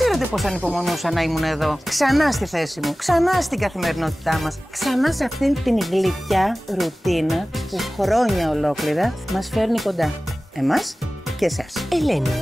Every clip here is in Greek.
ξέρετε πώς ανυπομονούσα να ήμουν εδώ. Ξανά στη θέση μου, ξανά στην καθημερινότητά μας. Ξανά σε αυτήν την γλυκιά ρουτίνα που χρόνια ολόκληρα Μας φέρνει κοντά. Εμάς και εσάς. Ελένη.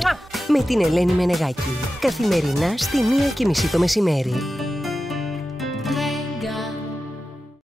Με την Ελένη Μενεγάκη. Καθημερινά στη μία και μισή το μεσημέρι.